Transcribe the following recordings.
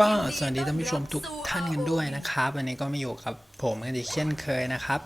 ก็สวัสดีท่านผู้ชมทุกท่านกันด้วยนะครับ วันนี้ก็มาอยู่กับผมกันอีกเช่นเคยนะครับ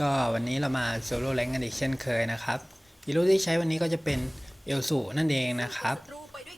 ก็วันนี้เรามาโซโล่แรงกันอีกเช่นเคยนะครับฮีโร่ที่ใช้วันนี้ก็จะเป็นเอลสูนั่นเองนะครับ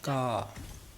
ก็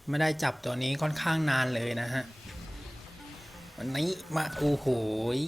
ไม่ได้จับตัวนี้ค่อนข้างนานเลยนะฮะวันนี้มาโอ้โหย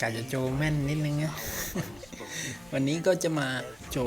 กาจะโจแม่นนิดนึงนะวันนี้ก็จะมาโจ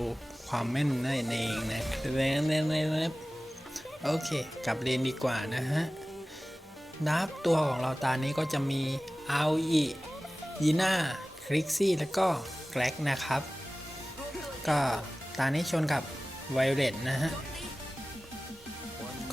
ความแม่นนั่นเองนะครับ โอเค กลับเรียนดีกว่านะฮะนับตัวของเราตานี้ก็จะมีอาอียีน่าคริกซี่แล้วก็แกร็กนะครับ ก็ตานี้ชนกับไวเลตนะฮะ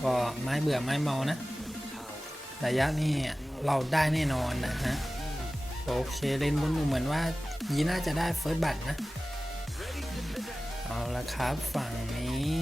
ก็ไม้เบื่อไม้เมานะระยะนี้เราได้แน่นอนนะฮะ โอเคเล่นบนเหมือนว่ายีน่าจะได้เฟิร์สบัตนะ เอาละครับฝั่งนี้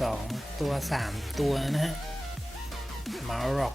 สองตัวสามตัวนะฮะ มาร็อก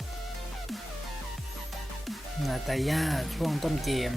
นาตาย่าช่วงต้นเกม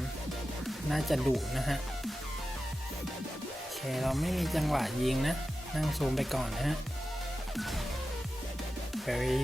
น่าจะดุนะฮะเคเราไม่มีจังหวะยิงนะ นั่งซูมไปก่อนนะฮะเฮ้ย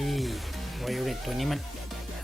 ไวโอเลตตัวนี้มัน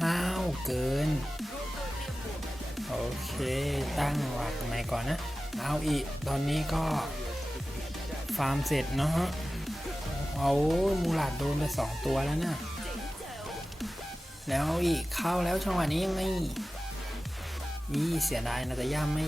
ห้าวเกิน โอเค ตั้งหวักใหม่ก่อนนะ เอาอีก ตอนนี้ก็ฟาร์มเสร็จเนาะฮะ เอามูลาดโดนไปสองตัวแล้วนะแล้วอีกเข้าแล้วจังหวะนี้ยังไงอีเสียดายนะแต่ย่าไม่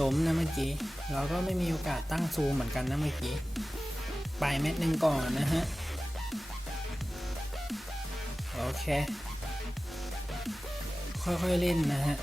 ล้มนะเมื่อกี้ เราก็ไม่มีโอกาสตั้งซูมเหมือนกันนะเมื่อกี้ ไปเม็ดหนึ่งก่อนนะฮะ โอเค ค่อยๆเล่นนะฮะ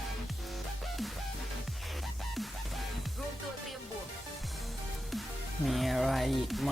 มีอะไรอีกไหม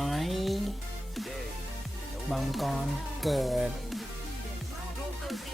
บางกรเกิด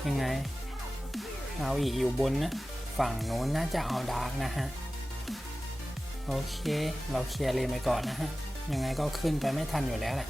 ยังไง เอาอีกอยู่บนนะ ฝั่งโน้นน่าจะเอาดาร์กนะฮะ โอเค เราเคลียร์เลนไปก่อนนะฮะ ยังไงก็ขึ้นไปไม่ทันอยู่แล้วแหละ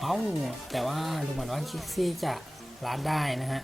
เอ้า แต่ว่าดูเหมือนว่าคิกซี่จะลัดได้นะฮะ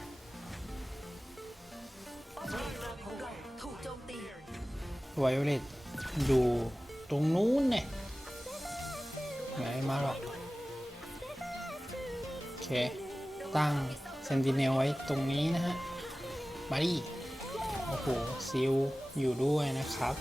ถูกโจมตีไวโอเลตอยู่ตรงนู้นเนี่ย ไหนมาหรอก โอเค ตั้งเซนติเนลไว้ตรงนี้นะฮะมาดิโอ้โหซิลอยู่ด้วยนะครับ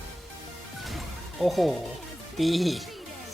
โอ้โห ปี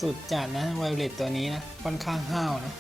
สุดจัดนะไวโอเลตตัวนี้นะ ค่อนข้างห้าวนะ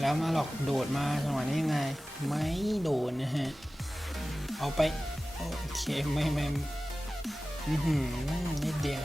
แล้วมาหลอกโดดมาจังหวะนี้ยังไง ไม่โดนนะฮะ เอาไป โอเค ไม่ไม่นิดเดียว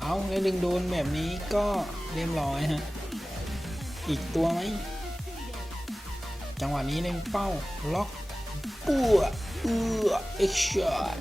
เอาแล้วดึงโดนแบบนี้ก็เรียบร้อยฮะ อีกตัวไหม จังหวะนี้เล่นเป้า ล็อกปัวเอือเอ็กช็อต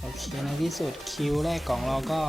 โอเคในที่สุดคิวแรกของเราก็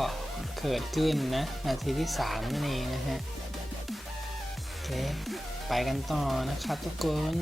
เกิดขึ้นนะ นาทีที่ 3 นั่นเองนะฮะ โอเค ไปกันต่อนะครับทุกคน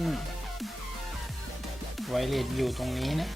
ไวเลสอยู่ตรงนี้นะ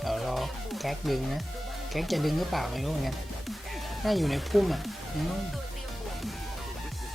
เดี๋ยวรอแก๊กดึงนะ แก๊กจะดึงหรือเปล่าไม่รู้เหมือนกันน่าอยู่ในพุ่มอะ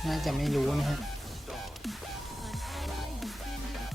น่าจะไม่รู้นะฮะ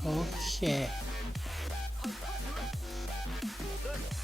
โอเค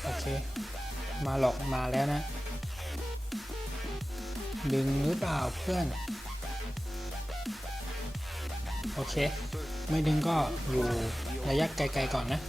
โอเค มาหลอกมาแล้วนะ ดึงหรือเปล่าเพื่อน โอเค ไม่ดึงก็อยู่ระยะไกลๆก่อนนะ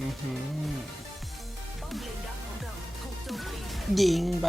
อือหือ ยิงไป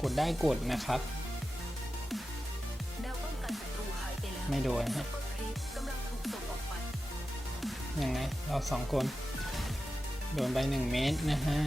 กดได้กดนะครับแนวป้องกันศัตรูหายไปแล้วไม่โดนฮะซุปเปอร์ครีปกำลังถูกส่งออกไปยังไง เราสองคน โดนไปหนึ่งเมตรนะฮะ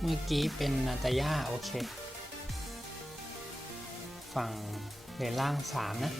เมื่อกี้เป็นนาตาย่าโอเค ฝั่งเลนล่างสามนะ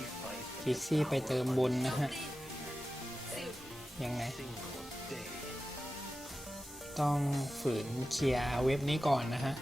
กิกซี่ไปเติมบนนะฮะ ยังไง ต้องฝืนเคลียร์เว็บนี้ก่อนนะฮะ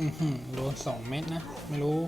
อือหือโดนสองเม็ดนะ ไม่รู้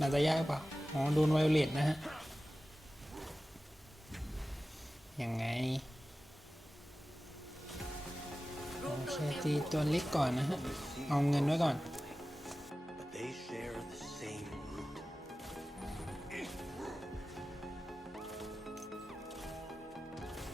น่าจะยากเปล่าอ๋อ โดนไวโอเลตนะฮะ ยังไงโอเคตีตัวเล็กก่อนนะฮะ เอาเงินไว้ก่อน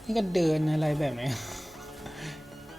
นี่ก็เดินอะไรแบบไหน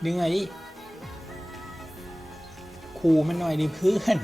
ดึงหน่อยดิคูมันหน่อยดิเพื่อน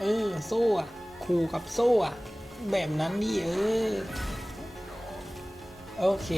เออโซ่อะคูกับโซ่อะแบบนั้นดิเออ โอเค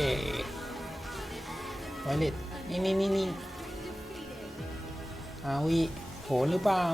ไวเลตนี่นี่นี่นี่เอาอีโหหรือเปล่า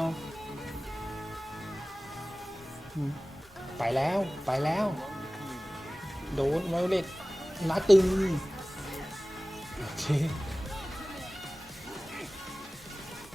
ไปแล้ว ไปแล้ว โดนไวเลต นาตึง โอเค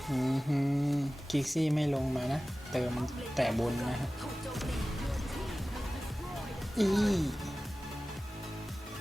อือฮึกิกซี่ไม่ลงมานะ เติมแต่บนนะฮะอี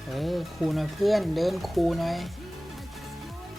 เออ คูหน่อยเพื่อน เดินคูหน่อย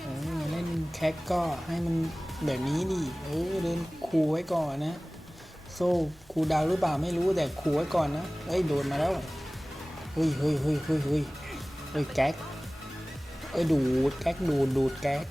เออ เล่นแคคก็ให้มันแบบนี้ดิเออ เดินคูไว้ก่อนนะ โซ่คูดาวหรือเปล่าไม่รู้แต่คูไว้ก่อนนะ เอ้ย โดนมาแล้ว เฮ้ยเฮ้ยเฮ้ยเฮ้ยเฮ้ย เฮ้ยแก๊กเอ้ยดูดแก๊กดูดดูดแก๊ก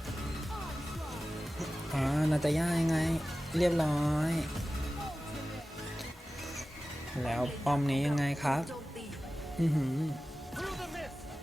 อ่านาตาย่ายังไง เรียบร้อย แล้วป้อมนี้ยังไงครับ อือหือ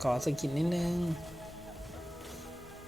ขอสกิดนิดนึง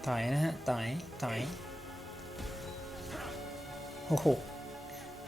ต่อยนะฮะต่อยต่อยโอ้โห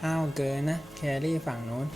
ห้าวเกินนะ แครี่ฝั่งโน้น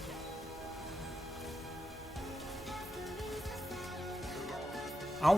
เอา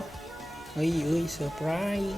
เฮ้ยเอ้ยเซอร์ไพรส์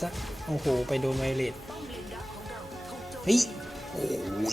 สักโอ้โห ไปโดนไวเลตป้อมเลนดักของเราถูกโจมเฮ้ยโอ้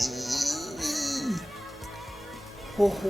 ยโอ้โห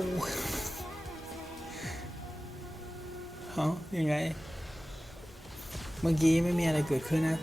เอายังไง เมื่อกี้ไม่มีอะไรเกิดขึ้นนะ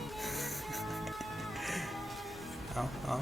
เอาเอา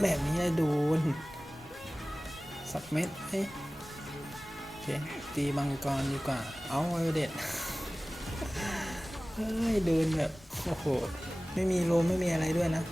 แบบนี้ได้โดน สักเม็ดเอ้ย ตีบังกรดีกว่า เอาไวเด็ดเฮ้ยเดินแบบโอ้โหไม่มีลมไม่มีอะไรด้วยนะ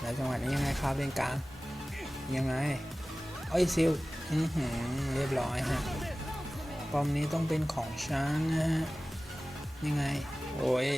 แล้วจังหวะนี้ยังไงครับเลนกลางยังไงเอ้ยซิลอือหือเรียบร้อยฮะป้อมนี้ต้องเป็นของฉันนะฮะยังไง โอ้ย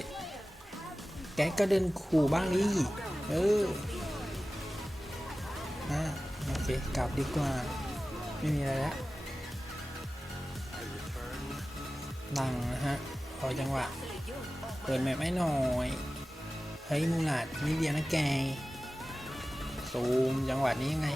แกก็เดินขู่บ้างดิเออนะโอเคกลับดีกว่า ไม่มีอะไรแล้ว นั่งนะฮะพอจังหวะ เปิดแมปไม่หน่อย เฮ้ยมูลาดนิดเดียวนะแกซูมจังหวะนี้ยังไง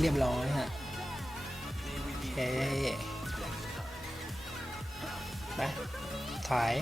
เรียบร้อยฮะโอเคไปถ่าย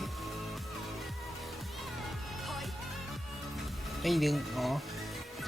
ไม่ดึง อ๋อ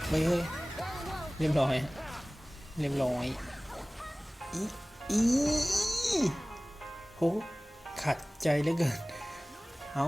ไปเฮ้ยเรียบร้อย เรียบร้อย อี อีโห ขัดใจเหลือเกิน เอา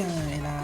ยังไงล่ะ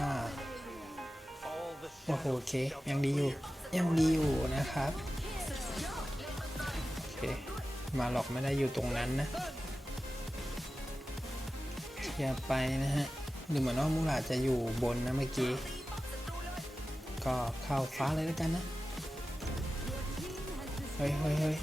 โอ้โหโอเค ยังดีอยู่ ยังดีอยู่นะครับ โอเค มาหลอกไม่ได้อยู่ตรงนั้นนะอย่าไปนะฮะดูเหมือนว่ามูราจะอยู่บนนะเมื่อกี้ ก็เข้าฟ้าเลยแล้วกันนะ เฮ้ยเฮ้ยเฮ้ย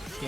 โอเค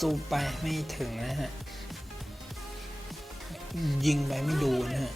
สู้ไปไม่ถึงนะฮะ ยิงไปไม่โดูนะฮะ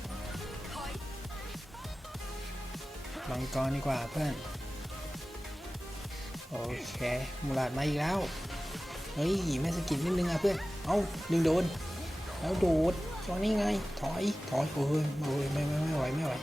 บังกรดีกว่าเพื่อน โอเคมูลาดมาอีกแล้ว เฮ้ยไม่สะกิดนิดนึงอะเพื่อน เอาดึงโดน แล้วโดดตอนนี้ไง ถอย ถอยโอ้ยโอ้ยไม่ไม่ไม่ไหวไม่ไหว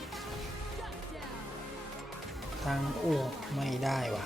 ทางโอ้ไม่ได้ว่ะ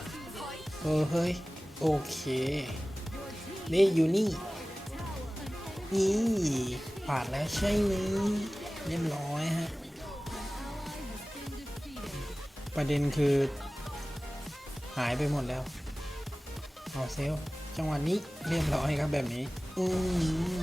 เออเฮ้ย โอเค นี่อยู่นี่นี่ผ่านแล้วใช่ไหมเรียบร้อยฮะ ประเด็นคือ หายไปหมดแล้วเอาเซลจังหวะนี้เรียบร้อยครับแบบนี้ อื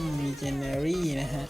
มมีเจเนอรี่นะฮะ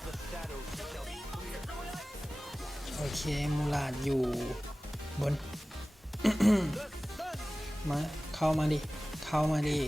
โอเค มูลาดอยู่บน มา เข้ามาดิ เข้ามาดิ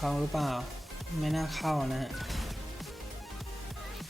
เข้าหรือเปล่า ไม่น่าเข้านะฮะ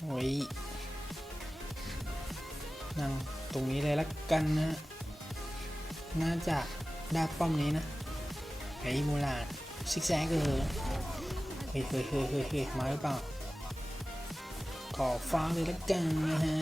โอ้ยนั่งตรงนี้เลยละกันนะ น่าจะได้ป้อมนี้นะไอ้มูลาดซิกแซกเออเฮ้ยเฮ้ยเฮ้ยเฮ้ยเฮ้ยมาหรือเปล่าขอฟ้าเลยละกันนะฮะ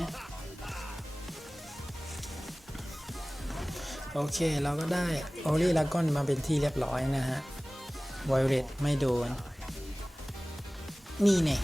โอเคเราก็ได้โอลี่ลากอนมาเป็นที่เรียบร้อยนะฮะ ไวโอเลตไม่โดน นี่เนี่ย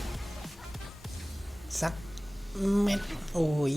สักเม็ด โอ้ย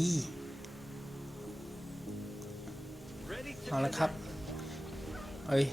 เอาละครับ เอ้ย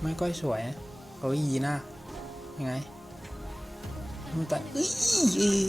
ไม่ก้อยสวยนะเอ้ยยีน่ายังไงมันแต่เอ้ยเอ้ย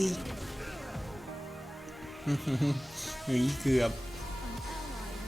เฮ้ยเกือบ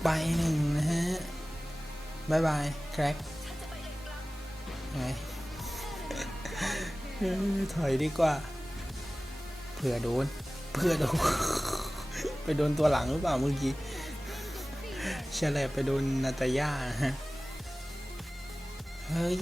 ไปหนึ่งนะฮะบายบาย แคร็กยัง ไงถอยดีกว่า เผื่อโดน เผื่อโดน ไปโดนตัวหลังหรือเปล่าเมื่อกี้เฉลบไปโดนนาตาย่าฮะ เฮ้ย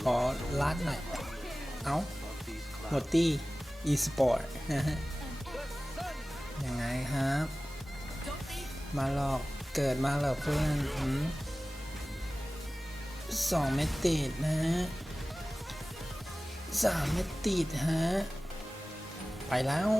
ขอลัดหน่อย เอาหมดตี้ e สปอร์ตนะฮะ ยังไงครับ มาหลอก เกิดมาหลอกเพื่อนอ สองเมตรติดนะฮะสามเมตรติดฮะ ไปแล้ว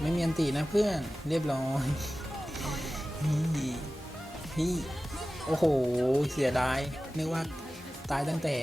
ไม่มีอันตีนะเพื่อนเรียบร้อยพี่พี่โอ้โห เสียดาย นึกว่าตายตั้งแต่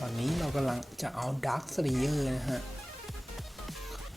ตอนนี้เรากำลังจะเอาดักสลีเยอร์นะฮะ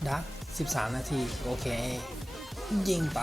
ดัก13 นาที โอเค ยิงไป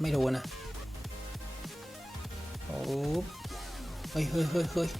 ไม่โดนนะ โอ้เฮ้ยเฮ้ยเฮ้ยเฮ้ย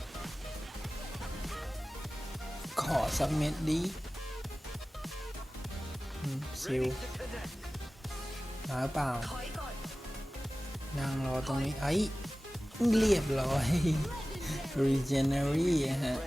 ขอสักเม็ดดีซิลมาหรือเปล่า นั่งรอตรงนี้ไอ้เรียบร้อย regenerate ฮะ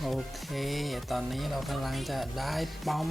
โอเค ตอนนี้เรากำลังจะได้ป้อม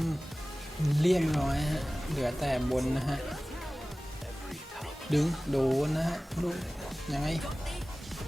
เรียบร้อยฮะ เหลือแต่บนนะฮะ ดึงโดนนะฮะดูยังไง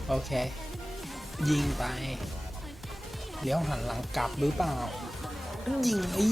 โอเค ยิงไป เลี้ยวหันหลังกลับหรือเปล่า ยิงอี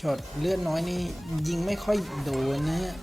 ช็อตเลือดน้อยนี่ ยิงไม่ค่อยโดนนะฮะ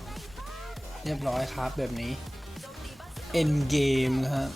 เรียบร้อยครับแบบนี้ เอ็นเกมครับ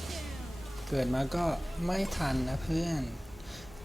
เกิดมาก็ไม่ทันนะเพื่อน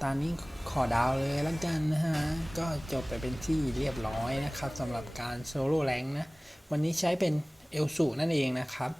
ตอนนี้ ขอดาวเลยแล้วกันนะฮะ ก็จบไปเป็นที่เรียบร้อยนะครับสำหรับการโซโล่แรงนะ วันนี้ใช้เป็นเอลสูนั่นเองนะครับ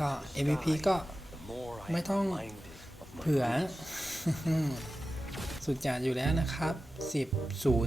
ก็ MVP ก็ไม่ต้องเผื่อ สุดจัดอยู่แล้วนะครับ 10 0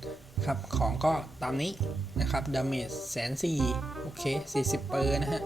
11 ครับ ของก็ตามนี้นะครับดาเมจแสนสี่โอเค 40 เปอร์นะฮะ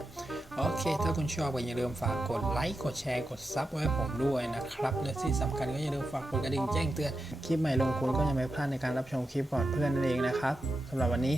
โอเค ถ้าคุณชอบก็อย่าลืมฝากกดไลค์กดแชร์กดซับไว้ให้ผมด้วยนะครับ และที่สำคัญก็อย่าลืมฝากกดกระดิ่งแจ้งเตือนคลิปใหม่ลงคุณก็จะไม่พลาดในการรับชมคลิปก่อนเพื่อนนั่นเองนะครับสำหรับวันนี้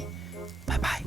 บ๊ายบาย